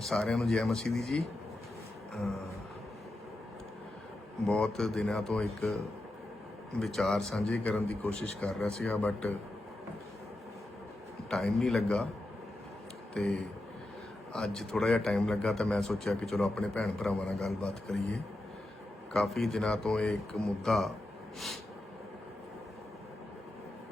ਸਾਰਿਆਂ ਨੂੰ ਜੈ ਮਸੀਹ ਦੀ ਜੀ। ਬਹੁਤ ਦਿਨਾਂ ਤੋਂ ਇੱਕ ਵਿਚਾਰ ਸਾਂਝੇ ਕਰਨ ਦੀ ਕੋਸ਼ਿਸ਼ ਕਰ ਰਿਹਾ ਸੀਗਾ ਬਟ ਟਾਈਮ ਨਹੀਂ ਲੱਗਾ ਤੇ ਅੱਜ ਥੋੜਾ ਜਿਹਾ ਟਾਈਮ ਲੱਗਾ ਤਾਂ ਮੈਂ ਸੋਚਿਆ ਕਿ ਚਲੋ ਆਪਣੇ ਭੈਣ ਭਰਾਵਾਂ ਨਾਲ ਗੱਲਬਾਤ ਕਰੀਏ। ਕਾਫੀ ਦਿਨਾਂ ਤੋਂ ਇਹ ਇੱਕ ਮੁੱਦਾ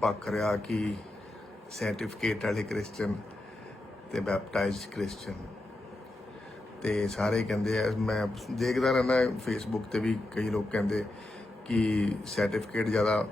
ਪੱਕ ਰਿਹਾ ਕਿ ਸਰਟੀਫਿਕੇਟ ਵਾਲੇ ਕ੍ਰਿਸਚੀਅਨ ਤੇ ਬੈਪਟਾਈਜ਼ਡ ਕ੍ਰਿਸਚੀਅਨ ਤੇ ਸਾਰੇ ਕਹਿੰਦੇ ਆ, ਮੈਂ ਦੇਖਦਾ ਰਹਿੰਦਾ ਫੇਸਬੁੱਕ ਤੇ ਵੀ ਕਈ ਲੋਕ ਕਹਿੰਦੇ ਕਿ ਸਰਟੀਫਿਕੇਟ ਜ਼ਿਆਦਾ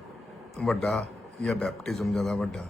ਵੱਡਾ ਜਾਂ ਬੈਪਟਿਜ਼ਮ ਜ਼ਿਆਦਾ ਵੱਡਾ।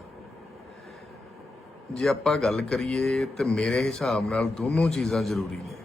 ਜੇ ਆਪਾਂ ਗੱਲ ਕਰੀਏ ਤੇ ਮੇਰੇ ਹਿਸਾਬ ਨਾਲ ਦੋਨੋਂ ਚੀਜ਼ਾਂ ਜ਼ਰੂਰੀ ਨੇ।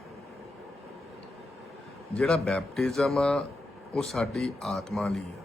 ਜਿਹੜਾ ਬੈਪਟਿਜ਼ਮ ਆ, ਉਹ ਸਾਡੀ ਆਤਮਾ ਲਈ ਆ।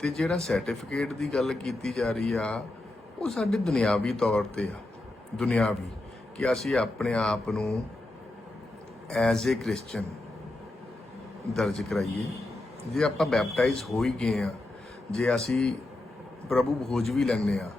ਤੇ ਜਿਹੜਾ ਸਰਟੀਫਿਕੇਟ ਦੀ ਗੱਲ ਕੀਤੀ ਜਾ ਰਹੀ ਆ, ਉਹ ਸਾਡੇ ਦੁਨਿਆਵੀ ਤੌਰ ਤੇ ਆ। ਦੁਨਿਆਵੀ ਕਿ ਅਸੀਂ ਆਪਣੇ ਆਪ ਨੂੰ ਐਜ਼ ਅ ਕ੍ਰਿਸਚੀਅਨ ਦਰਜ ਕਰਾਈਏ। ਜੇ ਆਪਾਂ ਬੈਪਟਾਈਜ਼ ਹੋ ਹੀ ਗਏ ਆ ਜੇ ਅਸੀਂ ਪ੍ਰਭੂ ਭੋਜ ਵੀ ਲੈਣੇ ਆ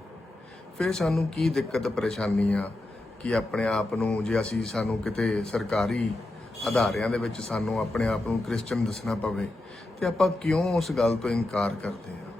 ਫਿਰ ਸਾਨੂੰ ਕੀ ਦਿੱਕਤ ਪਰੇਸ਼ਾਨੀ ਆ ਕਿ ਆਪਣੇ ਆਪ ਨੂੰ ਜੇ ਅਸੀਂ ਸਾਨੂੰ ਕਿਤੇ ਸਰਕਾਰੀ ਅਦਾਰਿਆਂ ਦੇ ਵਿੱਚ ਸਾਨੂੰ ਆਪਣੇ ਆਪ ਨੂੰ ਕ੍ਰਿਸਚੀਅਨ ਦੱਸਣਾ ਪਵੇ, ਤੇ ਆਪਾਂ ਕਿਉਂ ਉਸ ਗੱਲ ਤੋਂ ਇਨਕਾਰ ਕਰਦੇ ਆ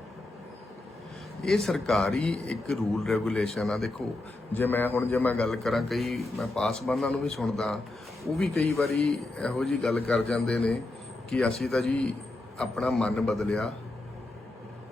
ਇਹ ਸਰਕਾਰੀ ਇੱਕ ਰੂਲ ਰੈਗੂਲੇਸ਼ਨ ਆ, ਦੇਖੋ, ਜੇ ਮੈਂ ਹੁਣ ਜੇ ਮੈਂ ਗੱਲ ਕਰਾਂ, ਕਈ ਮੈਂ ਪਾਸਬਾਨਾਂ ਨੂੰ ਵੀ ਸੁਣਦਾ, ਉਹ ਵੀ ਕਈ ਵਾਰੀ ਇਹੋ ਜੀ ਗੱਲ ਕਰ ਜਾਂਦੇ ਨੇ ਕਿ ਅਸੀਂ ਤਾਂ ਜੀ ਆਪਣਾ ਮਨ ਬਦਲਿਆ,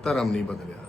ਧਰਮ ਨਹੀਂ ਬਦਲਿਆ।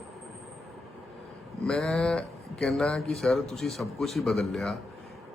ਮੈਂ ਕਹਿੰਦਾ ਕਿ ਸਰ, ਤੁਸੀਂ ਸਭ ਕੁਝ ਹੀ ਬਦਲ ਲਿਆ,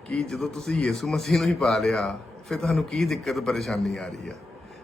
ਕਿ ਜਦੋਂ ਤੁਸੀਂ ਯੀਸੂ ਮਸੀਹ ਨੂੰ ਹੀ ਪਾ ਲਿਆ, ਫਿਰ ਤੁਹਾਨੂੰ ਕੀ ਦਿੱਕਤ, ਪਰੇਸ਼ਾਨੀ ਆ ਰਹੀ ਆ?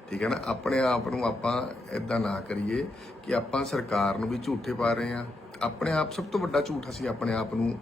ਠੀਕ ਹੈ ਨਾ? ਆਪਣੇ ਆਪ ਨੂੰ ਆਪਾਂ ਇਦਾਂ ਨਾ ਕਰੀਏ ਕਿ ਆਪਾਂ ਸਰਕਾਰ ਨੂੰ ਵੀ ਝੂਠੇ ਪਾ ਰਹੇ ਆ ਆਪਣੇ ਆਪ ਸਭ ਤੋਂ ਵੱਡਾ ਝੂਠ ਅਸੀਂ ਆਪਣੇ ਆਪ ਨੂੰ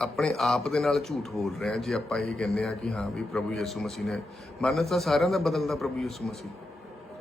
ਆਪਣੇ ਆਪ ਦੇ ਨਾਲ ਝੂਠ ਬੋਲ ਰਹੇ ਆ ਜੇ ਆਪਾਂ ਇਹ ਕਹਿੰਦੇ ਆ ਕਿ ਹਾਂ ਵੀ ਪ੍ਰਭੂ ਯਿਸੂ ਮਸੀਹ ਨੇ ਮਨ ਤਾਂ ਸਾਰਿਆਂ ਦਾ ਬਦਲਦਾ ਪ੍ਰਭੂ ਯਿਸੂ ਮਸੀਹ।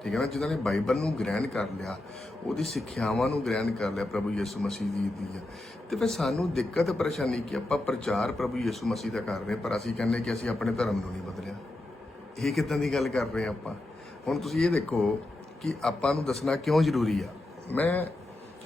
ਠੀਕ ਹੈ ਨਾ? ਜਿਨ੍ਹਾਂ ਨੇ ਬਾਈਬਲ ਨੂੰ ਗ੍ਰਹਿਣ ਕਰ ਲਿਆ, ਉਹਦੀ ਸਿੱਖਿਆਵਾਂ ਨੂੰ ਗ੍ਰਹਿਣ ਕਰ ਲਿਆ ਪ੍ਰਭੂ ਯਿਸੂ ਮਸੀਹ ਦੀ ਦੀ ਆ ਤੇ ਫਿਰ ਸਾਨੂੰ ਦਿੱਕਤ, ਪਰੇਸ਼ਾਨੀ ਕਿ? ਆਪਾਂ ਪ੍ਰਚਾਰ ਪ੍ਰਭੂ ਯਿਸੂ ਮਸੀਹ ਦਾ ਕਰ ਰਹੇ ਪਰ ਅਸੀਂ ਕਹਿੰਦੇ ਕਿ ਅਸੀਂ ਆਪਣੇ ਧਰਮ ਨੂੰ ਨਹੀਂ ਬਦਲਿਆ। ਇਹ ਕਿਦਾਂ ਦੀ ਗੱਲ ਕਰ ਰਹੇ ਆ ਆਪਾਂ ਹੁਣ ਤੁਸੀਂ ਇਹ ਦੇਖੋ ਕਿ ਆਪਾਂ ਨੂੰ ਦੱਸਣਾ ਕਿਉਂ ਜ਼ਰੂਰੀ ਆ ਮੈਂ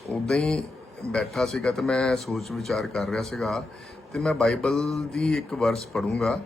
ਉਦਾਂ ਹੀ ਬੈਠਾ ਸੀਗਾ ਤੇ ਮੈਂ ਸੋਚ ਵਿਚਾਰ ਕਰ ਰਿਹਾ ਸੀਗਾ ਤੇ ਮੈਂ ਬਾਈਬਲ ਦੀ ਇੱਕ ਵਰਸ ਪੜੂੰਗਾ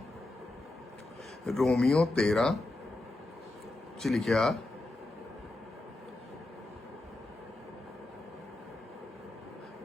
ਰੋਮੀਓ 13 ਚ ਲਿਖਿਆ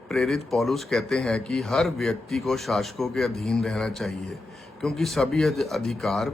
प्रेरित पौलुस कहते हैं कि हर व्यक्ति को शासकों के अधीन रहना चाहिए क्योंकि सभी अधि- अधिकार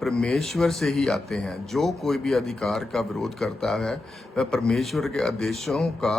परमेश्वर से ही आते हैं जो कोई भी अधिकार का विरोध करता है वह परमेश्वर के आदेशों का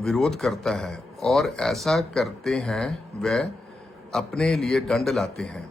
विरोध करता है और ऐसा करते हैं वह ਆਪਣੇ ਲਈ ਦੰਡ ਲਾਤੇ ਹੈ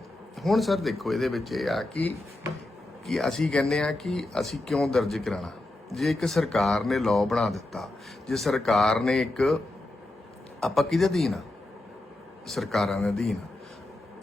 ਹੁਣ ਸਰ ਦੇਖੋ ਇਹਦੇ ਵਿੱਚ ਇਹ ਆ ਕਿ ਕਿ ਅਸੀਂ ਕਹਿੰਦੇ ਆ ਕਿ ਅਸੀਂ ਕਿਉਂ ਦਰਜ ਕਰਾਣਾ ਜੇ ਇੱਕ ਸਰਕਾਰ ਨੇ ਲਾਅ ਬਣਾ ਦਿੱਤਾ ਜੇ ਸਰਕਾਰ ਨੇ ਇੱਕ ਆਪਾਂ ਕਿਹਦੇ ਅਧੀਨ ਆ ਸਰਕਾਰਾਂ ਦੇ ਅਧੀਨ ਆ।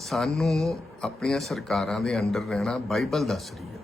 ਸਾਨੂੰ ਆਪਣੀਆਂ ਸਰਕਾਰਾਂ ਦੇ ਅੰਡਰ ਰਹਿਣਾ ਬਾਈਬਲ ਦੱਸ ਰਹੀ ਆ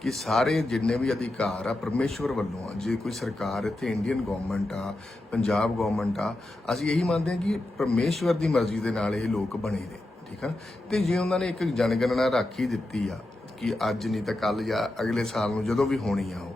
ਕਿ ਸਾਰੇ ਜਿੰਨੇ ਵੀ ਅਧਿਕਾਰ ਆ ਪਰਮੇਸ਼ਵਰ ਵੱਲੋਂ ਆ, ਜੇ ਕੋਈ ਸਰਕਾਰ ਇੱਥੇ ਇੰਡੀਅਨ ਗਵਰਨਮੈਂਟ ਆ, ਪੰਜਾਬ ਗਵਰਨਮੈਂਟ ਆ, ਅਸੀਂ ਇਹੀ ਮੰਨਦੇ ਹਾਂ ਕਿ ਪਰਮੇਸ਼ਵਰ ਦੀ ਮਰਜ਼ੀ ਦੇ ਨਾਲ ਇਹ ਲੋਕ ਬਣੇ ਨੇ, ਠੀਕ ਆ ਤੇ ਜੇ ਉਹਨਾਂ ਨੇ ਇੱਕ ਜਨਗਣਨਾ ਰਾਖੀ ਦਿੱਤੀ ਆ ਕਿ ਅੱਜ ਨਹੀਂ ਤਾਂ ਕੱਲ ਜਾਂ ਅਗਲੇ ਸਾਲ ਨੂੰ ਜਦੋਂ ਵੀ ਹੋਣੀ ਆ ਉਹ,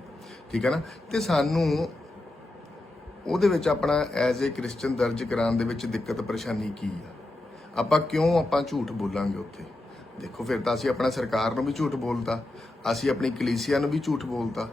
ਠੀਕ ਹੈ ਨਾ? ਤੇ ਸਾਨੂੰ ਉਹਦੇ ਵਿੱਚ ਆਪਣਾ ਐਜ਼ ਅ ਕ੍ਰਿਸਚੀਅਨ ਦਰਜ ਕਰਾਉਣ ਦੇ ਵਿੱਚ ਦਿੱਕਤ ਪਰੇਸ਼ਾਨੀ ਕੀ ਆ? ਆਪਾਂ ਕਿਉਂ ਆਪਾਂ ਝੂਠ ਬੋਲਾਂਗੇ ਉੱਥੇ? ਦੇਖੋ ਫਿਰ ਤਾਂ ਅਸੀਂ ਆਪਣਾ ਸਰਕਾਰ ਨੂੰ ਵੀ ਝੂਠ ਬੋਲਤਾ, ਅਸੀਂ ਆਪਣੀ ਕਲੀਸਿਆ ਨੂੰ ਵੀ ਝੂਠ ਬੋਲਤਾ,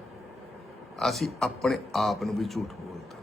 ਅਸੀਂ ਆਪਣੇ ਆਪ ਨੂੰ ਵੀ ਝੂਠ ਬੋਲਤਾ।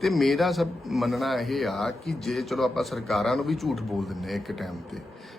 ਤੇ ਮੇਰਾ ਸਭ ਮੰਨਣਾ ਇਹ ਆ ਕਿ ਜੇ ਚਲੋ ਆਪਾਂ ਸਰਕਾਰਾਂ ਨੂੰ ਵੀ ਝੂਠ ਬੋਲ ਦਿੰਨੇ ਆ ਇੱਕ ਟਾਈਮ ਤੇ,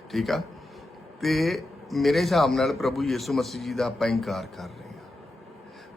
ਠੀਕ ਆ? ਤੇ ਮੇਰੇ ਹਿਸਾਬ ਨਾਲ ਪ੍ਰਭੂ ਯਿਸੂ ਮਸੀਹ ਜੀ ਦਾ ਆਪਾਂ ਇਨਕਾਰ ਕਰ ਰਹੇ ਆ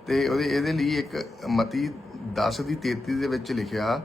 ਤੇ ਉਹਦੇ ਇਹਦੇ ਲਈ ਇੱਕ ਮਤੀ 10 ਦੀ 33 ਦੇ ਵਿੱਚ ਲਿਖਿਆ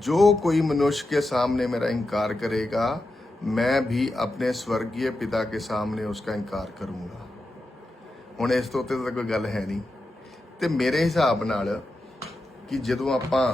ਜੋ ਕੋਈ ਮਨੁਸ਼ ਕੇ ਸਾਹਮਣੇ ਮੇਰਾ ਇਨਕਾਰ ਕਰੇਗਾ, ਮੈਂ ਵੀ ਆਪਣੇ ਸਵਰਗੀ ਪਿਤਾ ਕੇ ਸਾਹਮਣੇ ਉਸਕਾ ਇਨਕਾਰ ਕਰੂੰਗਾ। ਹੁਣ ਇਸ ਤੋਂ ਉੱਤੇ ਤਾਂ ਕੋਈ ਗੱਲ ਹੈ ਨਹੀਂ। ਤੇ ਮੇਰੇ ਹਿਸਾਬ ਨਾਲ ਕਿ ਜਦੋਂ ਆਪਾਂ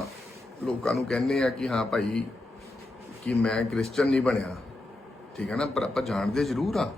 ਲੋਕਾਂ ਨੂੰ ਕਹਿੰਦੇ ਆ ਕਿ ਹਾਂ ਭਾਈ, ਕਿ ਮੈਂ ਕ੍ਰਿਸਚਨ ਨਹੀਂ ਬਣਿਆ, ਠੀਕ ਹੈ ਨਾ, ਪਰ ਆਪਾਂ ਜਾਣਦੇ ਜ਼ਰੂਰ ਆ।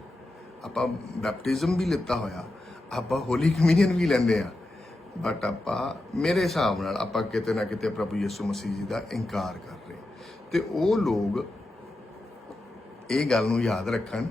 ਆਪਾਂ ਬੈਪਟਿਜ਼ਮ ਵੀ ਲਿੱਤਾ ਹੋਇਆ, ਆਪਾਂ ਹੋਲੀ ਕਮਿਊਨੀਅਨ ਵੀ ਲੈਂਦੇ ਆ। ਬਟ ਆਪਾਂ ਮੇਰੇ ਹਿਸਾਬ ਨਾਲ ਆਪਾਂ ਕਿਤੇ ਨਾ ਕਿਤੇ ਪ੍ਰਭੂ ਯਿਸੂ ਮਸੀਹ ਜੀ ਦਾ ਇਨਕਾਰ ਕਰ ਰਹੇ ਤੇ ਉਹ ਲੋਕ ਇਹ ਗੱਲ ਨੂੰ ਯਾਦ ਰੱਖਣ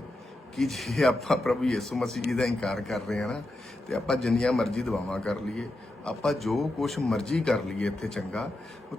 ਕਿ ਜੇ ਆਪਾਂ ਪ੍ਰਭੂ ਯਿਸੂ ਮਸੀਹ ਜੀ ਦਾ ਇਨਕਾਰ ਕਰ ਰਹੇ ਹਾਂ ਨਾ, ਤੇ ਆਪਾਂ ਜਿੰਨੀਆਂ ਮਰਜ਼ੀ ਦਵਾਵਾਂ ਕਰ ਲਈਏ, ਆਪਾਂ ਜੋ ਕੁਝ ਮਰਜ਼ੀ ਕਰ ਲਈਏ ਇੱਥੇ ਚੰਗਾ,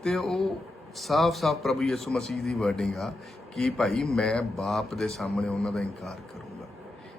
ਤੇ ਉਹ ਸਾਫ਼-ਸਾਫ਼ ਪ੍ਰਭੂ ਯਿਸੂ ਮਸੀਹ ਦੀ ਵਰਡਿੰਗ ਆ ਕਿ ਭਾਈ ਮੈਂ ਬਾਪ ਦੇ ਸਾਹਮਣੇ ਉਹਨਾਂ ਦਾ ਇਨਕਾਰ ਕਰੂੰਗਾ।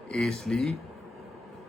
ਇਸ ਲਈ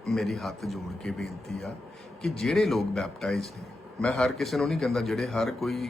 ਮੇਰੀ ਹੱਥ ਜੋੜ ਕੇ ਬੇਨਤੀ ਆ ਕਿ ਜਿਹੜੇ ਲੋਕ ਬੈਪਟਾਈਜ਼ ਨੇ, ਮੈਂ ਹਰ ਕਿਸੇ ਨੂੰ ਨਹੀਂ ਕਹਿੰਦਾ ਜਿਹੜੇ ਹਰ ਕੋਈ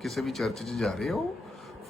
ਕਿਸੇ ਵੀ ਚਰਚ 'ਚ ਜਾ ਰਹੇ ਉਹ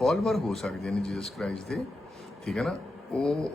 ਫਾਲੋਅਰ ਹੋ ਸਕਦੇ ਨੇ ਜੀਸਸ ਕ੍ਰਾਈਸਟ ਦੇ, ਠੀਕ ਹੈ ਨਾ? ਉਹ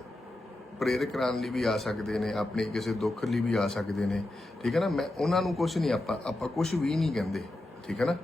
ਪ੍ਰੇਰ ਕਰਾਉਣ ਲਈ ਵੀ ਆ ਸਕਦੇ ਨੇ, ਆਪਣੇ ਕਿਸੇ ਦੁੱਖ ਲਈ ਵੀ ਆ ਸਕਦੇ ਨੇ, ਠੀਕ ਹੈ ਨਾ? ਮੈਂ ਉਹਨਾਂ ਨੂੰ ਕੁਝ ਨਹੀਂ, ਆਪਾਂ ਆਪਾਂ ਕੁਝ ਵੀ ਨਹੀਂ ਕਹਿੰਦੇ, ਠੀਕ ਹੈ ਨਾ?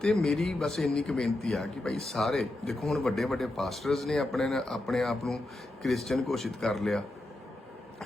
ਤੇ ਮੇਰੀ ਬਸ ਇੰਨੀ ਕੁ ਬੇਨਤੀ ਆ ਕਿ ਭਾਈ ਸਾਰੇ, ਦੇਖੋ ਹੁਣ ਵੱਡੇ ਵੱਡੇ ਪਾਸਟਰਸ ਨੇ ਆਪਣੇ ਆਪਣੇ ਆਪ ਨੂੰ ਕ੍ਰਿਸਚੀਅਨ ਘੋਸ਼ਿਤ ਕਰ ਲਿਆ,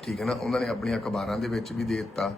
ਠੀਕ ਹੈ ਨਾ? ਉਹਨਾਂ ਨੇ ਆਪਣੀਆਂ ਅਖਬਾਰਾਂ ਦੇ ਵਿੱਚ ਵੀ ਦੇ ਦਿੱਤਾ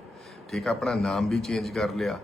ਠੀਕ ਆ, ਆਪਣਾ ਨਾਮ ਵੀ ਚੇਂਜ ਕਰ ਲਿਆ।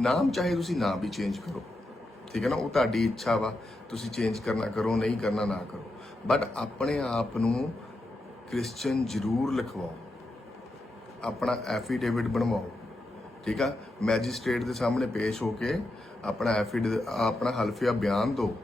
ਨਾਮ ਚਾਹੇ ਤੁਸੀਂ ਨਾਮ ਵੀ ਚੇਂਜ ਕਰੋ। ਠੀਕ ਹੈ ਨਾ, ਉਹ ਤੁਹਾਡੀ ਇੱਛਾ ਵਾ, ਤੁਸੀਂ ਚੇਂਜ ਕਰਨਾ ਕਰੋ, ਨਹੀਂ ਕਰਨਾ ਨਾ ਕਰੋ। ਬਟ ਆਪਣੇ ਆਪ ਨੂੰ ਕ੍ਰਿਸਚੀਅਨ ਜ਼ਰੂਰ ਲਿਖਵਾਓ। ਆਪਣਾ ਐਫੀਡੇਵਿਟ ਬਣਵਾਓ। ਠੀਕ ਆ ਮੈਜਿਸਟ੍ਰੇਟ ਦੇ ਸਾਹਮਣੇ ਪੇਸ਼ ਹੋ ਕੇ ਆਪਣਾ ਐਫੀਡ ਆਪਣਾ ਹਲਫੀਆ ਬਿਆਨ ਦਿਓ।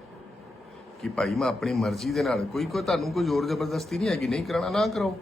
ਕਿ ਭਾਈ ਮੈਂ ਆਪਣੀ ਮਰਜ਼ੀ ਦੇ ਨਾਲ, ਕੋਈ ਕੋਈ ਤੁਹਾਨੂੰ ਕੋਈ ਜ਼ੋਰ ਜ਼ਬਰਦਸਤੀ ਨਹੀਂ ਹੈਗੀ, ਨਹੀਂ ਕਰਾਣਾ ਨਾ ਕਰੋ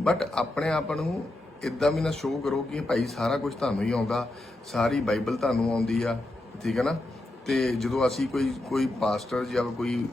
ਬਟ ਆਪਣੇ ਆਪ ਨੂੰ ਇਦਾਂ ਵੀ ਨਾ ਸ਼ੋਅ ਕਰੋ ਕਿ ਭਾਈ ਸਾਰਾ ਕੁਝ ਤੁਹਾਨੂੰ ਹੀ ਆਉਂਦਾ, ਸਾਰੀ ਬਾਈਬਲ ਤੁਹਾਨੂੰ ਆਉਂਦੀ ਆ, ਠੀਕ ਹੈ ਨਾ? ਤੇ ਜਦੋਂ ਅਸੀਂ ਕੋਈ ਕੋਈ ਪਾਸਟਰ ਜਾਂ ਕੋਈ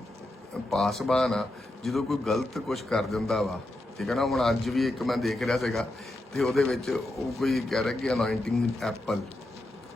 ਪਾਸਬਾਨ ਆ, ਜਦੋਂ ਕੋਈ ਗਲਤ ਕੁਝ ਕਰ ਦਿੰਦਾ ਵਾ, ਠੀਕ ਹੈ ਨਾ? ਹੁਣ ਅੱਜ ਵੀ ਇੱਕ ਮੈਂ ਦੇਖ ਰਿਹਾ ਸੀਗਾ, ਤੇ ਉਹਦੇ ਵਿੱਚ ਉਹ ਕੋਈ ਕਹਿ ਰਿਹਾ ਕਿ ਅਨੋਇੰਟਿੰਗ ਐਪਲ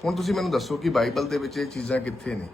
ਹੁਣ ਤੁਸੀਂ ਮੈਨੂੰ ਦੱਸੋ ਕਿ ਬਾਈਬਲ ਦੇ ਵਿੱਚ ਇਹ ਚੀਜ਼ਾਂ ਕਿੱਥੇ ਨੇ?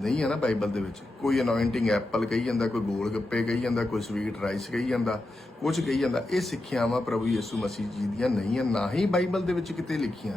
ਨਹੀਂ ਹੈ ਨਾ ਬਾਈਬਲ ਦੇ ਵਿੱਚ। ਕੋਈ ਅਨੋਇੰਟਿੰਗ ਐਪਲ ਕਹੀ ਜਾਂਦਾ, ਕੋਈ ਗੋਲ ਗੱਪੇ ਕਹੀ ਜਾਂਦਾ, ਕੋਈ ਸਵੀਟ ਰਾਈਸ ਕਹੀ ਜਾਂਦਾ ਕੁਝ ਕਹੀ ਜਾਂਦਾ, ਇਹ ਸਿੱਖਿਆਵਾਂ ਪ੍ਰਭੂ ਯਿਸੂ ਮਸੀਹ ਜੀ ਦੀਆਂ ਨਹੀਂ ਹੈ, ਨਾ ਹੀ ਬਾਈਬਲ ਦੇ ਵਿੱਚ ਕਿਤੇ ਲਿਖੀਆਂ।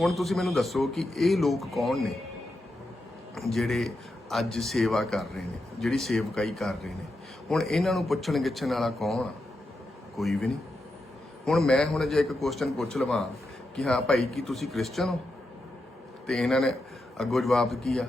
ਹੁਣ ਤੁਸੀਂ ਮੈਨੂੰ ਦੱਸੋ ਕਿ ਇਹ ਲੋਕ ਕੌਣ ਨੇ ਜਿਹੜੇ ਅੱਜ ਸੇਵਾ ਕਰ ਰਹੇ ਨੇ, ਜਿਹੜੀ ਸੇਵਕਾਈ ਕਰ ਰਹੇ ਨੇ? ਹੁਣ ਇਹਨਾਂ ਨੂੰ ਪੁੱਛਣ ਗਿੱਛਣ ਵਾਲਾ ਕੌਣ ਆ? ਕੋਈ ਵੀ ਨਹੀਂ। ਹੁਣ ਮੈਂ ਹੁਣ ਜੇ ਇੱਕ ਕੁਐਸਚਨ ਪੁੱਛ ਲਵਾਂ ਕਿ ਹਾਂ ਭਾਈ ਕੀ ਤੁਸੀਂ ਕ੍ਰਿਸਚਨ ਹੋ? ਤੇ ਇਹਨਾਂ ਨੇ ਅੱਗੋਂ ਜਵਾਬ ਕੀ ਆ?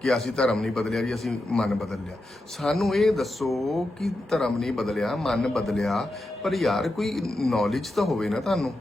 ਕਿ ਅਸੀਂ ਧਰਮ ਨਹੀਂ ਬਦਲਿਆ ਜੀ, ਅਸੀਂ ਮਨ ਬਦਲ ਲਿਆ ਸਾਨੂੰ ਇਹ ਦੱਸੋ ਕਿ ਧਰਮ ਨਹੀਂ ਬਦਲਿਆ, ਮਨ ਬਦਲਿਆ, ਪਰ ਯਾਰ ਕੋਈ ਨੌਲੇਜ ਤਾਂ ਹੋਵੇ ਨਾ ਤੁਹਾਨੂੰ।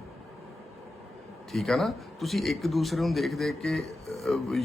ਠੀਕ ਆ ਨਾ? ਤੁਸੀਂ ਇੱਕ ਦੂਸਰੇ ਨੂੰ ਦੇਖ ਦੇਖ ਕੇ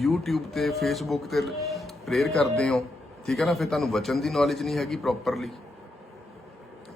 YouTube ਤੇ, Facebook ਤੇ ਪ੍ਰੇਅਰ ਕਰਦੇ ਹੋ। ਠੀਕ ਆ ਨਾ? ਫਿਰ ਤੁਹਾਨੂੰ ਵਚਨ ਦੀ ਨੌਲੇਜ ਨਹੀਂ ਹੈਗੀ ਪ੍ਰੋਪਰਲੀ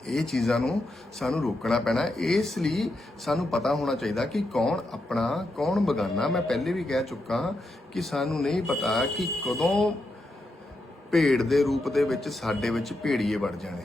ਇਹ ਚੀਜ਼ਾਂ ਨੂੰ ਸਾਨੂੰ ਰੋਕਣਾ ਪੈਣਾ। ਇਸ ਲਈ ਸਾਨੂੰ ਪਤਾ ਹੋਣਾ ਚਾਹੀਦਾ ਕਿ ਕੌਣ ਆਪਣਾ, ਕੌਣ ਬਗਾਨਾ। ਮੈਂ ਪਹਿਲੇ ਵੀ ਕਹਿ ਚੁੱਕਾ ਕਿ ਸਾਨੂੰ ਨਹੀਂ ਪਤਾ ਕਿ ਕਦੋਂ ਭੇੜ ਦੇ ਰੂਪ ਦੇ ਵਿੱਚ, ਸਾਡੇ ਵਿੱਚ ਭੇੜੀਏ ਵੜ ਜਾਣੇ।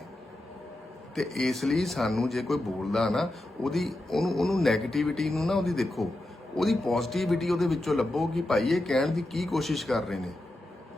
ਤੇ ਇਸ ਲਈ ਸਾਨੂੰ ਜੇ ਕੋਈ ਬੋਲਦਾ ਨਾ, ਉਹਦੀ, ਉਹਨੂੰ ਉਹਨੂੰ 네ਗੇਟਿਵਿਟੀ ਨੂੰ ਨਾ ਉਹਦੀ ਦੇਖੋ। ਉਹਦੀ ਪੋਜ਼ਿਟਿਵਿਟੀ ਉਹਦੇ ਵਿੱਚੋਂ ਲੱਭੋ ਕਿ ਭਾਈ ਇਹ ਕਹਿਣ ਦੀ ਕੀ ਕੋਸ਼ਿਸ਼ ਕਰ ਰਹੇ ਨੇ।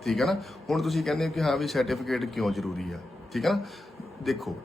ਠੀਕ ਹੈ ਨਾ? ਹੁਣ ਤੁਸੀਂ ਕਹਿੰਦੇ ਹੋ ਕਿ ਹਾਂ ਵੀ ਸਰਟੀਫਿਕੇਟ ਕਿਉਂ ਜ਼ਰੂਰੀ ਆ? ਠੀਕ ਹੈ ਨਾ? ਦੇਖੋ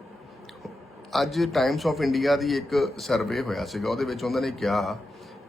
ਅੱਜ ਟਾਈਮਸ ਆਫ ਇੰਡੀਆ ਦੀ ਇੱਕ ਸਰਵੇ ਹੋਇਆ ਸੀਗਾ, ਉਹਦੇ ਵਿੱਚ ਉਹਨਾਂ ਨੇ ਕਿਹਾ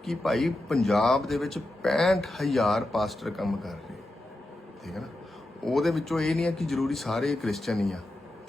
ਕਿ ਭਾਈ ਪੰਜਾਬ ਦੇ ਵਿੱਚ 65000 ਪਾਸਟਰ ਕੰਮ ਕਰ ਰਹੇ। ਠੀਕ ਹੈ ਨਾ? ਉਹਦੇ ਵਿੱਚੋਂ ਇਹ ਨਹੀਂ ਹੈ ਕਿ ਜ਼ਰੂਰੀ ਸਾਰੇ ਕ੍ਰਿਸਚੀਅਨ ਹੀ ਆ।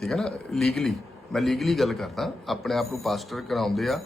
ਠੀਕ ਹੈ ਨਾ? ਲੀਗਲੀ ਮੈਂ ਲੀਗਲੀ ਗੱਲ ਕਰਦਾ, ਆਪਣੇ ਆਪ ਨੂੰ ਪਾਸਟਰ ਕਰਾਉਂਦੇ ਆ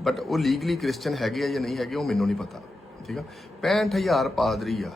ਬਟ ਉਹ ਲੀਗਲੀ ਕ੍ਰਿਸਚੀਅਨ ਹੈਗੇ ਆ ਜਾਂ ਨਹੀਂ ਹੈਗੇ, ਉਹ ਮੈਨੂੰ ਨਹੀਂ ਪਤਾ। ਠੀਕ ਆ 65000 ਪਾਦਰੀ ਆ,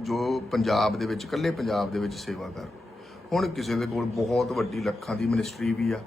ਜੋ ਪੰਜਾਬ ਦੇ ਵਿੱਚ, ਇਕੱਲੇ ਪੰਜਾਬ ਦੇ ਵਿੱਚ ਸੇਵਾ ਕਰ ਹੁਣ ਕਿਸੇ ਦੇ ਕੋਲ ਬਹੁਤ ਵੱਡੀ ਲੱਖਾਂ ਦੀ ਮਿਨਿਸਟਰੀ ਵੀ ਆ।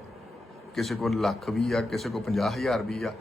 ਕਿਸੇ ਕੋਲ ਲੱਖ ਵੀ ਆ, ਕਿਸੇ ਕੋਲ 50000 ਵੀ ਆ,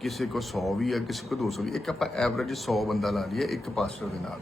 ਕਿਸੇ ਕੋਲ 100 ਵੀ ਆ, ਕਿਸੇ ਕੋਲ 200 ਵੀ। ਇੱਕ ਆਪਾਂ ਐਵਰੇਜ 100 ਬੰਦਾ ਲਾ ਲਈਏ ਇੱਕ ਪਾਸਟਰ ਦੇ ਨਾਲ।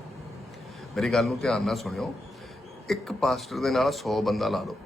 ਮੇਰੀ ਗੱਲ ਨੂੰ ਧਿਆਨ ਨਾਲ ਸੁਣਿਓ। ਇੱਕ ਪਾਸਟਰ ਦੇ ਨਾਲ 100 ਬੰਦਾ ਲਾ ਲਓ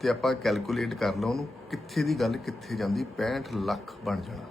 ਤੇ ਆਪਾਂ ਕੈਲਕੂਲੇਟ ਕਰ ਲਓ ਉਹਨੂੰ ਕਿੱਥੇ ਦੀ ਗੱਲ ਕਿੱਥੇ ਜਾਂਦੀ 65 ਲੱਖ ਬਣ ਜਾਣਾ।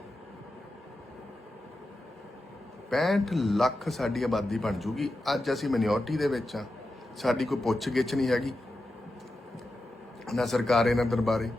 65 ਲੱਖ ਸਾਡੀ ਆਬਾਦੀ ਬਣ ਜੂਗੀ। ਅੱਜ ਅਸੀਂ ਮਿਨੋਰਟੀ ਦੇ ਵਿੱਚ ਆ। ਸਾਡੀ ਕੋਈ ਪੁੱਛ ਗਿੱਛ ਨਹੀਂ ਹੈਗੀ। ਨਾ ਸਰਕਾਰ ਇਹਨਾਂ ਦਰਬਾਰੇ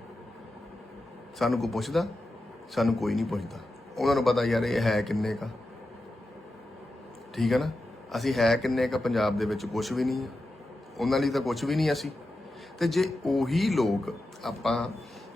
ਸਾਨੂੰ ਕੋਈ ਪੁੱਛਦਾ? ਸਾਨੂੰ ਕੋਈ ਨਹੀਂ ਪੁੱਛਦਾ। ਉਹਨਾਂ ਨੂੰ ਪਤਾ ਯਾਰ ਇਹ ਹੈ ਕਿੰਨੇ ਕਾ ਠੀਕ ਹੈ ਨਾ? ਅਸੀਂ ਹੈ ਕਿੰਨੇ ਕਾ ਪੰਜਾਬ ਦੇ ਵਿੱਚ ਕੁਝ ਵੀ ਨਹੀਂ ਹੈ ਉਹਨਾਂ ਲਈ ਤਾਂ ਕੁਝ ਵੀ ਨਹੀਂ ਅਸੀਂ। ਤੇ ਜੇ ਉਹੀ ਲੋਕ ਆਪਾਂ,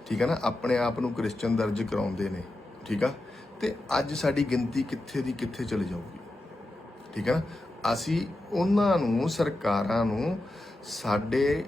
ਠੀਕ ਹੈ ਨਾ, ਆਪਣੇ ਆਪ ਨੂੰ ਕ੍ਰਿਸਚੀਅਨ ਦਰਜ ਕਰਾਉਂਦੇ ਨੇ, ਠੀਕ ਆ, ਤੇ ਅੱਜ ਸਾਡੀ ਗਿਣਤੀ ਕਿੱਥੇ ਦੀ ਕਿੱਥੇ ਚਲੀ ਜਾਊਗੀ? ਠੀਕ ਹੈ ਨਾ? ਅਸੀਂ ਉਹਨਾਂ ਨੂੰ, ਸਰਕਾਰਾਂ ਨੂੰ ਸਾਡੇ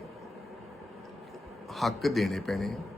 ਹੱਕ ਦੇਣੇ ਪੈਣੇ ਆ।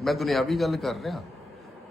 ਮੈਂ ਦੁਨਿਆਵੀ ਗੱਲ ਕਰ ਰਿਹਾ,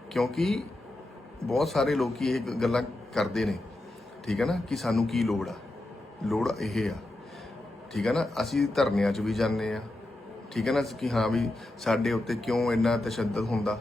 ਕਿਉਂਕਿ ਬਹੁਤ ਸਾਰੇ ਲੋਕੀ ਇਹ ਗੱਲਾਂ ਕਰਦੇ ਨੇ, ਠੀਕ ਹੈ ਨਾ, ਕਿ ਸਾਨੂੰ ਕੀ ਲੋੜ ਆ? ਲੋੜ ਇਹ ਆ, ਠੀਕ ਹੈ ਨਾ, ਅਸੀਂ ਧਰਨਿਆਂ 'ਚ ਵੀ ਜਾਂਦੇ ਆ ਠੀਕ ਹੈ ਨਾ, ਕਿ ਹਾਂ ਵੀ ਸਾਡੇ ਉੱਤੇ ਕਿਉਂ ਇੰਨਾ ਤਸ਼ੱਦਦ ਹੁੰਦਾ?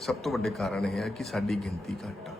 ਸਭ ਤੋਂ ਵੱਡੇ ਕਾਰਨ ਇਹ ਹੈ ਕਿ ਸਾਡੀ ਗਿਣਤੀ ਘੱਟ ਆ।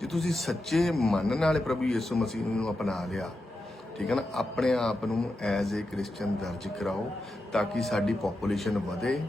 ਜੇ ਤੁਸੀਂ ਸੱਚੇ ਮਨ ਨਾਲ ਪ੍ਰਭੂ ਯਿਸੂ ਮਸੀਹ ਨੂੰ ਅਪਣਾ ਲਿਆ, ਠੀਕ ਹੈ ਨਾ, ਆਪਣੇ ਆਪ ਨੂੰ ਐਜ਼ ਏ ਕ੍ਰਿਸਚੀਅਨ ਦਰਜ ਕਰਾਓ, ਤਾਂ ਕਿ ਸਾਡੀ ਪੋਪੂਲੇਸ਼ਨ ਵਧੇ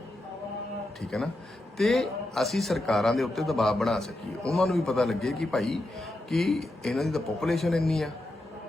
ਠੀਕ ਹੈ ਨਾ? ਤੇ ਅਸੀਂ ਸਰਕਾਰਾਂ ਦੇ ਉੱਤੇ ਦਬਾਅ ਬਣਾ ਸਕੀਏ। ਉਹਨਾਂ ਨੂੰ ਵੀ ਪਤਾ ਲੱਗੇ ਕਿ ਭਾਈ ਕਿ ਇਹਨਾਂ ਦੀ ਤਾਂ ਪੋਪੂਲੇਸ਼ਨ ਇੰਨੀ ਆ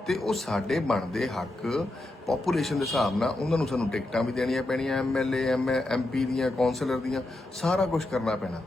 ਤੇ ਉਹ ਸਾਡੇ ਬਣਦੇ ਹੱਕ ਪੋਪੂਲੇਸ਼ਨ ਦੇ ਹਿਸਾਬ ਨਾਲ ਉਹਨਾਂ ਨੂੰ ਸਾਨੂੰ ਟਿਕਟਾਂ ਵੀ ਦੇਣੀਆਂ ਪੈਣੀਆਂ ਐਮਐਲਏ ਐਮਪੀ ਦੀਆਂ ਕਾਉਂਸਲਰ ਦੀਆਂ, ਸਾਰਾ ਕੁਝ ਕਰਨਾ ਪੈਣਾ।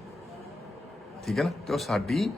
ਠੀਕ ਹੈ ਨਾ? ਤੇ ਉਹ ਸਾਡੀ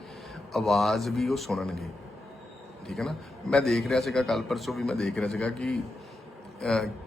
ਆਵਾਜ਼ ਵੀ ਉਹ ਸੁਣਨਗੇ। ਠੀਕ ਹੈ ਨਾ? ਮੈਂ ਦੇਖ ਰਿਹਾ ਸੀਗਾ ਕੱਲ ਪਰਸੋਂ ਵੀ ਮੈਂ ਦੇਖ ਰਿਹਾ ਸੀਗਾ ਕਿ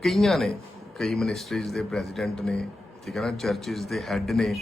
ਕਈਆਂ ਨੇ, ਕਈ ਮਿਨਿਸਟਰੀਜ਼ ਦੇ ਪ੍ਰੈਜ਼ੀਡੈਂਟ ਨੇ ਠੀਕ ਹੈ ਨਾ ਚਰਚਿਸ ਦੇ ਹੈੱਡ ਨੇ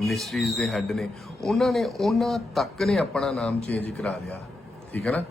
ਮਿਨਿਸਟਰੀਜ਼ ਦੇ ਹੈੱਡ ਨੇ, ਉਹਨਾਂ ਨੇ, ਉਹਨਾਂ ਤੱਕ ਨੇ ਆਪਣਾ ਨਾਮ ਚੇਂਜ ਕਰਾ ਲਿਆ, ਠੀਕ ਹੈ ਨਾ।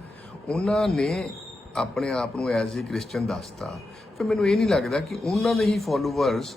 ਉਹਨਾਂ ਨੇ ਆਪਣੇ ਆਪ ਨੂੰ ਐਜ਼ ਅ ਕ੍ਰਿਸਚੀਅਨ ਦੱਸਤਾ। ਫਿਰ ਮੈਨੂੰ ਇਹ ਨਹੀਂ ਲੱਗਦਾ ਕਿ ਉਹਨਾਂ ਦੇ ਹੀ ਫੋਲੋਵਰਸ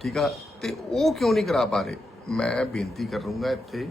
ਠੀਕ ਆ, ਤੇ ਉਹ ਕਿਉਂ ਨਹੀਂ ਕਰਾ ਪਾ ਰਹੇ? ਮੈਂ ਬੇਨਤੀ ਕਰੂੰਗਾ ਇੱਥੇ,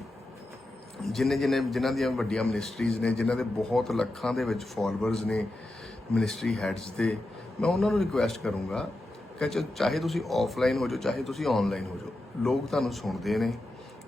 ਜਿੰਨੇ ਜਿੰਨੇ, ਜਿਨ੍ਹਾਂ ਦੀਆਂ ਵੱਡੀਆਂ ਮਿਨਿਸਟਰੀਜ਼ ਨੇ, ਜਿਨ੍ਹਾਂ ਦੇ ਬਹੁਤ ਲੱਖਾਂ ਦੇ ਵਿੱਚ ਫਾਲੋਅਰਸ ਨੇ ਮਿਨਿਸਟਰੀ ਹੈਡਸ ਦੇ, ਮੈਂ ਉਹਨਾਂ ਨੂੰ ਰਿਕੁਐਸਟ ਕਰੂੰਗਾ ਕਿ ਚਾਹੇ ਤੁਸੀਂ ਆਫਲਾਈਨ ਹੋ ਜਾਓ, ਚਾਹੇ ਤੁਸੀਂ ਆਨਲਾਈਨ ਹੋ ਜਾਓ, ਲੋਕ ਤੁਹਾਨੂੰ ਸੁਣਦੇ ਨੇ।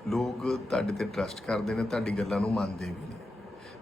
ਲੋਕ ਤੁਹਾਡੇ ਤੇ ਟਰਸਟ ਕਰਦੇ ਨੇ, ਤੁਹਾਡੀ ਗੱਲਾਂ ਨੂੰ ਮੰਨਦੇ ਵੀ ਨੇ।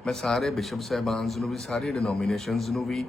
ਮੈਂ ਸਾਰੇ ਬਿਸ਼ਪ ਸਾਹਿਬਾਨਸ ਨੂੰ ਵੀ, ਸਾਰੇ ਡਿਨੋਮੀਨੇਸ਼ਨਸ ਨੂੰ ਵੀ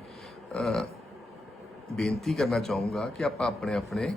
ਬੇਨਤੀ ਕਰਨਾ ਚਾਹੂੰਗਾ ਕਿ ਆਪਾਂ ਆਪਣੇ ਆਪਣੇ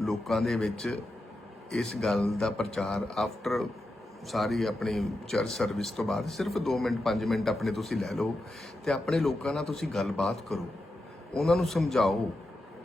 ਲੋਕਾਂ ਦੇ ਵਿੱਚ ਇਸ ਗੱਲ ਦਾ ਪ੍ਰਚਾਰ ਆਫਟਰ ਸਾਰੀ ਆਪਣੀ ਚਰਚ ਸਰਵਿਸ ਤੋਂ ਬਾਅਦ ਸਿਰਫ 2 ਮਿੰਟ 5 ਮਿੰਟ ਆਪਣੇ ਤੁਸੀਂ ਲੈ ਲਓ ਤੇ ਆਪਣੇ ਲੋਕਾਂ ਨਾਲ ਤੁਸੀਂ ਗੱਲਬਾਤ ਕਰੋ। ਉਹਨਾਂ ਨੂੰ ਸਮਝਾਓ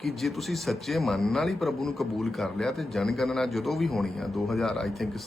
ਕਿ ਜੇ ਤੁਸੀਂ ਸੱਚੇ ਮਨ ਨਾਲ ਹੀ ਪ੍ਰਭੂ ਨੂੰ ਕਬੂਲ ਕਰ ਲਿਆ ਤੇ ਜਨਗਣਨਾ ਜਦੋਂ ਵੀ ਹੋਣੀ ਆ 2000 ਆਈ ਥਿੰਕ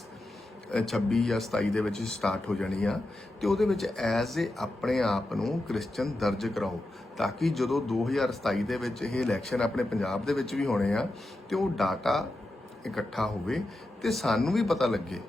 26 ਜਾਂ 27 ਦੇ ਵਿੱਚ ਸਟਾਰਟ ਹੋ ਜਾਣੀ ਆ, ਤੇ ਉਹਦੇ ਵਿੱਚ ਐਜ਼ ਏ ਆਪਣੇ ਆਪ ਨੂੰ ਕ੍ਰਿਸਚੀਅਨ ਦਰਜ ਕਰਾਓ, ਤਾਂ ਕਿ ਜਦੋਂ 2027 ਦੇ ਵਿੱਚ ਇਹ ਇਲੈਕਸ਼ਨ ਆਪਣੇ ਪੰਜਾਬ ਦੇ ਵਿੱਚ ਵੀ ਹੋਣੇ ਆ, ਤੇ ਉਹ ਡਾਟਾ ਇਕੱਠਾ ਹੋਵੇ ਤੇ ਸਾਨੂੰ ਵੀ ਪਤਾ ਲੱਗੇ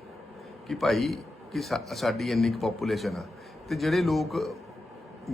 ਕਿ ਭਾਈ ਕਿ ਸਾਡੀ ਇੰਨੀ ਕੁ ਪੋਪੂਲੇਸ਼ਨ ਆ। ਤੇ ਜਿਹੜੇ ਲੋਕ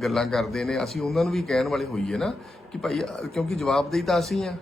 ਗੱਲਾਂ ਕਰਦੇ ਨੇ, ਅਸੀਂ ਉਹਨਾਂ ਨੂੰ ਵੀ ਕਹਿਣ ਵਾਲੇ ਹੋਈਏ ਨਾ ਕਿ ਭਾਈ ਕਿਉਂਕਿ ਜਵਾਬਦੇਹੀ ਤਾਂ ਅਸੀਂ ਆ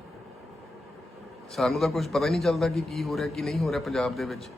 ਸਾਨੂੰ ਤਾਂ ਕੁਝ ਪਤਾ ਹੀ ਨਹੀਂ ਚੱਲਦਾ ਕਿ ਕੀ ਹੋ ਰਿਹਾ, ਕੀ ਨਹੀਂ ਹੋ ਰਿਹਾ ਪੰਜਾਬ ਦੇ ਵਿੱਚ।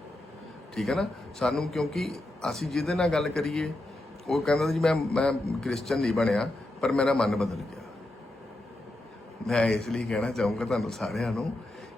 ਠੀਕ ਹੈ ਨਾ? ਸਾਨੂੰ ਕਿਉਂਕਿ ਅਸੀਂ ਜਿਹਦੇ ਨਾਲ ਗੱਲ ਕਰੀਏ, ਉਹ ਕਹਿੰਦਾ ਜੀ, ਮੈਂ ਮੈਂ ਕ੍ਰਿਸਚੀਅਨ ਨਹੀਂ ਬਣਿਆ, ਪਰ ਮੇਰਾ ਮਨ ਬਦਲ ਗਿਆ। ਮੈਂ ਇਸ ਲਈ ਕਹਿਣਾ ਚਾਹੂੰਗਾ ਤੁਹਾਨੂੰ ਸਾਰਿਆਂ ਨੂੰ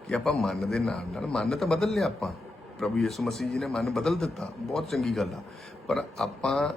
ਕਿ ਆਪਾਂ ਮਨ ਦੇ ਨਾਲ ਨਾਲ, ਮਨ ਤਾਂ ਬਦਲ ਲਿਆ ਆਪਾਂ। ਪ੍ਰਭੂ ਯਿਸੂ ਮਸੀਹ ਜੀ ਨੇ ਮਨ ਬਦਲ ਦਿੱਤਾ। ਬਹੁਤ ਚੰਗੀ ਗੱਲ ਆ। ਪਰ ਆਪਾਂ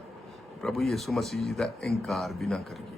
ਪ੍ਰਭੂ ਯਿਸੂ ਮਸੀਹ ਜੀ ਦਾ ਇਨਕਾਰ ਵੀ ਨਾ ਕਰੀਏ।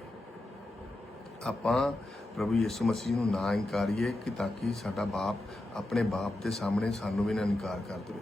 ਆਪਾਂ ਪ੍ਰਭੂ ਯਿਸੂ ਮਸੀਹ ਨੂੰ ਨਾ ਇਨਕਾਰੀਏ ਕਿ ਤਾਂ ਕਿ ਸਾਡਾ ਬਾਪ ਆਪਣੇ ਬਾਪ ਦੇ ਸਾਹਮਣੇ ਸਾਨੂੰ ਵੀ ਨਾ ਇਨਕਾਰ ਕਰ ਦੇਵੇ।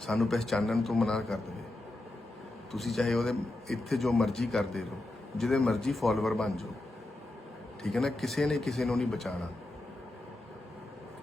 ਸਾਨੂੰ ਪਹਿਚਾਨਣ ਤੋਂ ਮਨਾ ਕਰ ਦੇਵੇ। ਤੁਸੀਂ ਚਾਹੇ ਉਹਦੇ ਇੱਥੇ ਜੋ ਮਰਜ਼ੀ ਕਰਦੇ ਰਹੋ, ਜਿਹਦੇ ਮਰਜ਼ੀ ਫਾਲੋਅਰ ਬਣ ਜਾਓ। ਠੀਕ ਹੈ ਨਾ? ਕਿਸੇ ਨੇ ਕਿਸੇ ਨੂੰ ਨਹੀਂ ਬਚਾਣਾ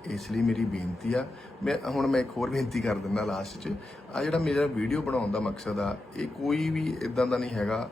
ਇਸ ਲਈ ਮੇਰੀ ਬੇਨਤੀ ਆ। ਮੈਂ ਹੁਣ ਮੈਂ ਇੱਕ ਹੋਰ ਬੇਨਤੀ ਕਰ ਦਿੰਦਾ ਲਾਸਟ 'ਚ। ਆ ਜਿਹੜਾ ਮੇਰਾ ਵੀਡੀਓ ਬਣਾਉਣ ਦਾ ਮਕਸਦ ਆ, ਇਹ ਕੋਈ ਵੀ ਇਦਾਂ ਦਾ ਨਹੀਂ ਹੈਗਾ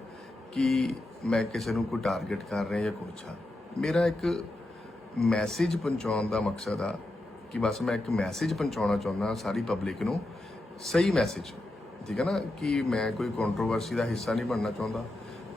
ਕਿ ਮੈਂ ਕਿਸੇ ਨੂੰ ਕੋਈ ਟਾਰਗੇਟ ਕਰ ਰਿਹਾ ਜਾਂ ਕੁਛ ਆ। ਮੇਰਾ ਇੱਕ ਮੈਸੇਜ ਪਹੁੰਚਾਉਣ ਦਾ ਮਕਸਦ ਆ ਕਿ ਬਸ ਮੈਂ ਇੱਕ ਮੈਸੇਜ ਪਹੁੰਚਾਉਣਾ ਚਾਹੁੰਦਾ ਸਾਰੀ ਪਬਲਿਕ ਨੂੰ। ਸਹੀ ਮੈਸੇਜ ਠੀਕ ਹੈ ਨਾ? ਕਿ ਮੈਂ ਕੋਈ ਕੰਟਰੋਵਰਸੀ ਦਾ ਹਿੱਸਾ ਨਹੀਂ ਬਣਨਾ ਚਾਹੁੰਦਾ।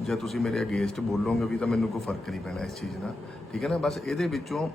ਜੇ ਤੁਸੀਂ ਮੇਰੇ ਅਗੇਂਸਟ ਬੋਲੋਗੇ ਵੀ ਤਾਂ ਮੈਨੂੰ ਕੋਈ ਫ਼ਰਕ ਨਹੀਂ ਪੈਣਾ ਇਸ ਚੀਜ਼ ਨਾਲ, ਠੀਕ ਹੈ ਨਾ? ਬਸ ਇਹਦੇ ਵਿੱਚੋਂ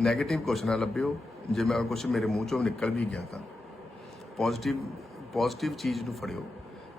네ਗੇਟਿਵ ਕੁਛ ਨਾ ਲੱਭਿਓ, ਜੇ ਮੈਂ ਕੁਛ ਮੇਰੇ ਮੂੰਹ ਚੋਂ ਨਿਕਲ ਵੀ ਗਿਆ ਤਾਂ। ਪੋਜ਼ਿਟਿਵ ਪੋਜ਼ਿਟਿਵ ਚੀਜ਼ ਨੂੰ ਫੜਿਓ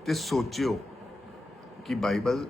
ਤੇ ਸੋਚਿਓ ਕਿ ਬਾਈਬਲ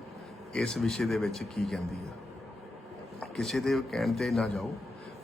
ਇਸ ਵਿਸ਼ੇ ਦੇ ਵਿੱਚ ਕੀ ਕਹਿੰਦੀ ਆ। ਕਿਸੇ ਦੇ ਕਹਿਣ ਤੇ ਨਾ ਜਾਓ,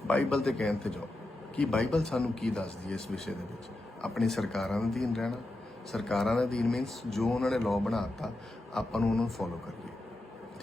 ਬਾਈਬਲ ਦੇ ਕਹਿਣ ਤੇ ਜਾਓ। ਕਿ ਬਾਈਬਲ ਸਾਨੂੰ ਕੀ ਦੱਸਦੀ ਹੈ ਇਸ ਵਿਸ਼ੇ ਦੇ ਵਿੱਚ? ਆਪਣੀ ਸਰਕਾਰਾਂ ਦੇ ਅਧੀਨ ਰਹਿਣਾ। ਸਰਕਾਰਾਂ ਦੇ ਅਧੀਨ ਮੀਨਸ ਜੋ ਉਹਨਾਂ ਨੇ ਲਾਅ ਬਣਾਤਾ ਆਪਾਂ ਨੂੰ ਉਹਨੂੰ ਫੋਲੋ ਕਰੀਏ।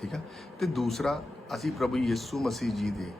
ਠੀਕ ਆ? ਤੇ ਦੂਸਰਾ, ਅਸੀਂ ਪ੍ਰਭੂ ਯਿਸੂ ਮਸੀਹ ਜੀ ਦੇ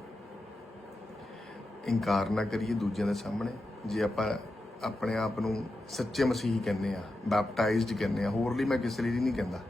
ਇਨਕਾਰ ਨਾ ਕਰੀਏ ਦੂਜਿਆਂ ਦੇ ਸਾਹਮਣੇ। ਜੇ ਆਪਾਂ ਆਪਣੇ ਆਪ ਨੂੰ ਸੱਚੇ ਮਸੀਹੀ ਕਹਿੰਦੇ ਆ ਬੈਪਟਾਈਜ਼ਡ ਕਹਿੰਦੇ ਆ ਹੋਰ ਲਈ ਮੈਂ ਕਿਸੇ ਲਈ ਨਹੀਂ ਕਹਿੰਦਾ।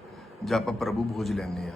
ਜੇ ਆਪਾਂ ਪ੍ਰਭੂ ਭੋਜ ਲੈਂਦੇ ਆ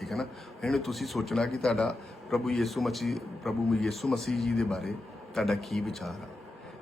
ਠੀਕ ਹੈ ਨਾ? ਇਹਨੂੰ ਤੁਸੀਂ ਸੋਚਣਾ ਕਿ ਤੁਹਾਡਾ ਪ੍ਰਭੂ ਯਿਸੂ ਮਸੀਹ, ਪ੍ਰਭੂ ਯਿਸੂ ਮਸੀਹ ਜੀ ਦੇ ਬਾਰੇ ਤੁਹਾਡਾ ਕੀ ਵਿਚਾਰ ਆ?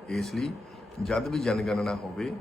ਇਸ ਲਈ ਜਦ ਵੀ ਜਨਗਣਨਾ ਹੋਵੇ,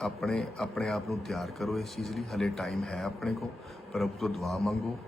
ਆਪਣੇ ਆਪਣੇ ਆਪ ਨੂੰ ਤਿਆਰ ਕਰੋ ਇਸ ਚੀਜ਼ ਲਈ। ਹਲੇ ਟਾਈਮ ਹੈ ਆਪਣੇ ਕੋਲ। ਪ੍ਰਭੂ ਤੋਂ ਦੁਆ ਮੰਗੋ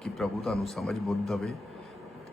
ਕਿ ਪ੍ਰਭੂ ਤੁਹਾਨੂੰ ਸਮਝ ਬੁੱਧ ਦੇਵੇ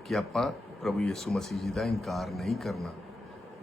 ਕਿ ਆਪਾਂ ਪ੍ਰਭੂ ਯਿਸੂ ਮਸੀਹ ਜੀ ਦਾ ਇਨਕਾਰ ਨਹੀਂ ਕਰਨਾ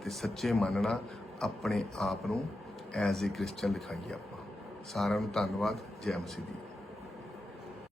ਤੇ ਸੱਚੇ ਮੰਨਣਾ ਆਪਣੇ ਆਪ ਨੂੰ ਐਜ਼ ਅ ਕ੍ਰਿਸਚੀਅਨ ਲਿਖਾਈਏ ਆਪਾਂ। ਸਾਰਿਆਂ ਨੂੰ ਧੰਨਵਾਦ। ਜੈ ਮਸੀਹ ਦੀ।